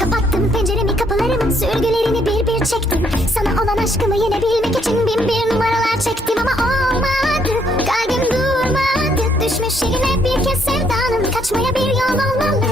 Kapattım penceremi kapılarımın sürgülerini bir bir çektim. Sana olan aşkımı yenebilmek için bin bir numaralar çektim. Ama olmadı kalbim durmadı. Düşmüş yerine bir kez sevdanın kaçmaya bir yol olmalı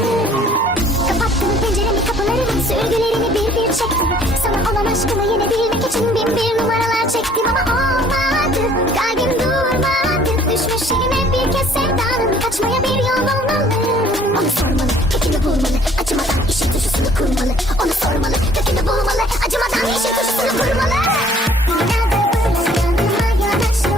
Kapattım penceremi kapılarımın sürgülerini bir bir çektim. Sana olan aşkımı yenebilmek için touch my beer,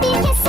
Maybe just